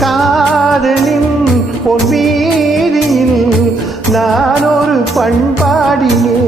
காதலின் பொன் வீதியில் நான் ஒரு பண்பாடியே.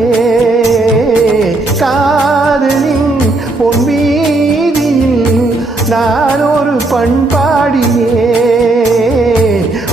காதலின் பொன் வீதியில் நான் ஒரு பண்பாடியே.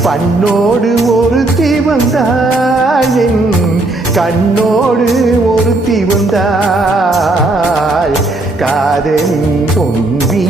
பண்ணோடு ஒரு வந்தாள் கண்ணோடு ஒரு வந்தாள். காதலின் பொன் வீதியில்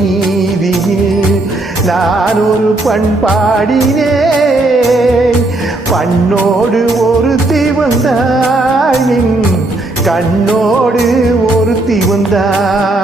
நான் ஒரு பண்பாடினேன் பண்ணோடு ஒருத்தி வந்தாள் என் கண்ணோடு ஒருத்தி வந்தாய்.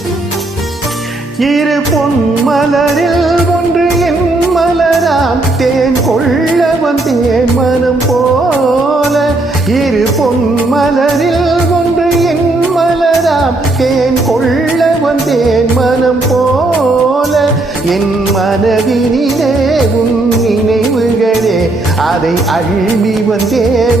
இரு பொன் மலரில் ஒன்று என் மலராம் தேன் கொள்ள வந்தேன் மனம் போல. இரு பொன் மலரில் ஒன்று என் மலராம் தேன் கொள்ள வந்தேன் மனம் போல. என் மனதினிலே உன் நினைவுகளே அதை அள்ளி வந்தேன்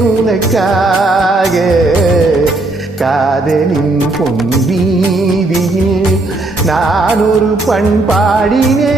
உனக்காக. காதலின் பொன் வீதியில் நான் ஒரு பண்பாடினேன்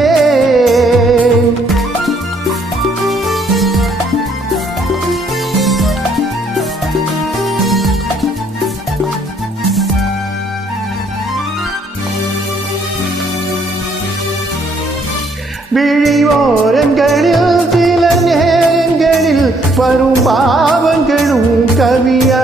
விழியோரங்களில் சில நேரங்களில் வரும் பாவங்களும் கவியா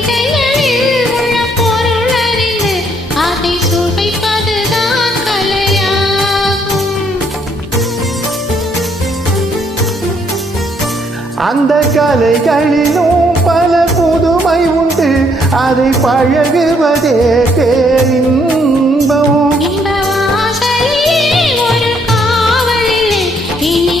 அந்த கலைகளிலும் பல புதுமை உண்டு. அதை பழகுவதே பேரின்பம் வாசலில் ஒரு காவலிலே இனி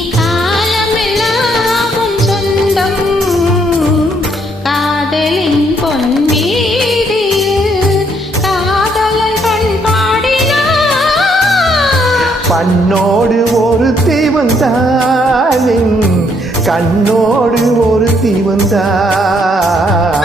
கண்ணோடு ஒரு வந்தாள்.